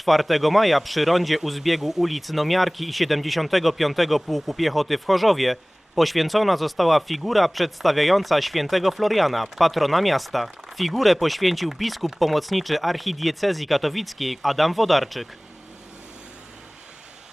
4 maja przy rondzie u zbiegu ulic Nomiarki i 75 Pułku Piechoty w Chorzowie poświęcona została figura przedstawiająca świętego Floriana, patrona miasta. Figurę poświęcił biskup pomocniczy archidiecezji katowickiej Adam Wodarczyk.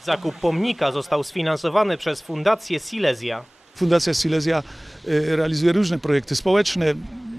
Zakup pomnika został sfinansowany przez Fundację Silesia. Fundacja Silesia y, realizuje różne projekty społeczne.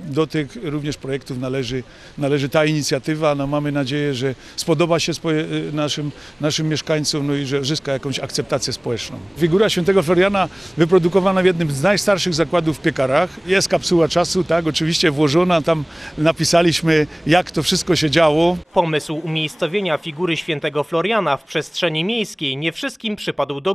Do tych również projektów należy, należy ta inicjatywa. No, mamy nadzieję, że spodoba się y, naszym, naszym mieszkańcom no i że zyska jakąś akceptację społeczną. Figura świętego Floriana wyprodukowana w jednym z najstarszych zakładów w piekarach. Jest kapsuła czasu, tak, oczywiście włożona. Tam napisaliśmy, jak to wszystko się działo. Pomysł umiejscowienia figury świętego Floriana w przestrzeni miejskiej nie wszystkim przypadł do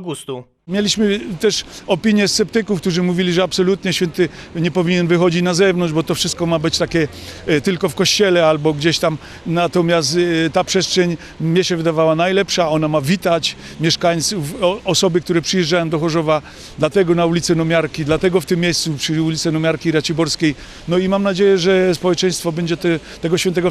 gustu. Mieliśmy też opinie sceptyków, którzy mówili, że absolutnie święty nie powinien wychodzić na zewnątrz, bo to wszystko ma być takie e, tylko w kościele albo gdzieś tam. Natomiast e, ta przestrzeń mnie się wydawała najlepsza. Ona ma witać mieszkańców, osoby, które przyjeżdżają do Chorzowa. Dlatego na ulicę Nomiarki, dlatego w tym miejscu przy ulicy Nomiarki Raciborskiej. No i mam nadzieję, że społeczeństwo będzie te, tego świętego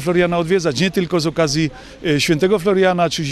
Floriana odwiedzać. Nie tylko z okazji e, świętego Floriana, czy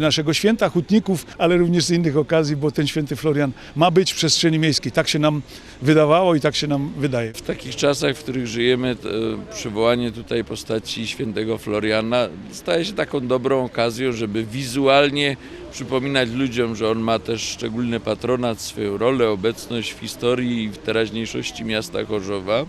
naszego święta hutników, ale również z innych okazji, bo ten święty Florian ma być w przestrzeni miejskiej. Tak się nam wydawało i tak się nam wydaje. W takich czasach, w których żyjemy, to przywołanie tutaj postaci świętego Floriana staje się taką dobrą okazją, żeby wizualnie przypominać ludziom, że on ma też szczególny patronat, swoją rolę, obecność w historii i w teraźniejszości miasta Chorzowa.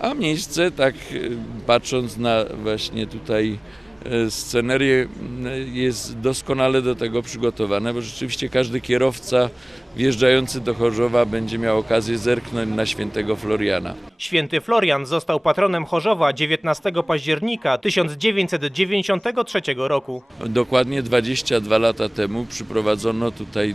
A miejsce, tak e, patrząc na właśnie tutaj e, scenerię, m, jest doskonale do tego przygotowane, bo rzeczywiście każdy kierowca wjeżdżający do Chorzowa będzie miał okazję zerknąć na świętego Floriana. Święty Florian został patronem Chorzowa 19 października 1993 roku. Dokładnie 22 lata temu przyprowadzono tutaj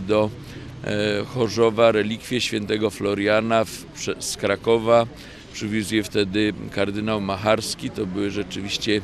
do e, Chorzowa relikwie świętego Floriana z Krakowa. Przywiózł je wtedy kardynał Macharski. To były rzeczywiście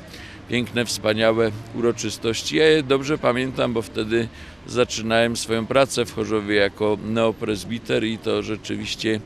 piękne, wspaniałe uroczystości. Ja je dobrze pamiętam, bo wtedy zaczynałem swoją pracę w Chorzowie jako neopresbiter i to rzeczywiście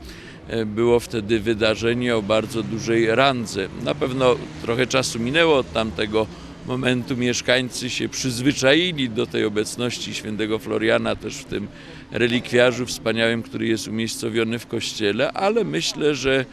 e, było wtedy wydarzenie o bardzo dużej randze. Na pewno trochę czasu minęło od tamtego momentu mieszkańcy się przyzwyczaili do tej obecności świętego Floriana też w tym relikwiarzu wspaniałym, który jest umiejscowiony w kościele, ale myślę, że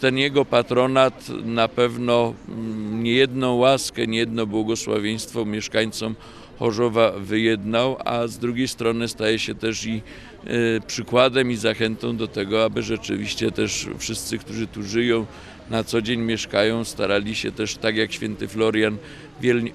ten jego patronat na pewno mm, niejedną łaskę, niejedno błogosławieństwo mieszkańcom Chorzowa wyjednał, a z drugiej strony staje się też i e, przykładem i zachętą do tego, aby rzeczywiście też wszyscy, którzy tu żyją, na co dzień mieszkają, starali się też tak jak święty Florian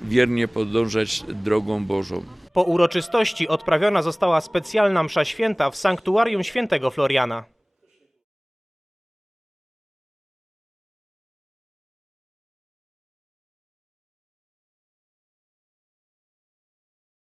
wiernie podążać drogą Bożą. Po uroczystości odprawiona została specjalna msza święta w sanktuarium świętego Floriana.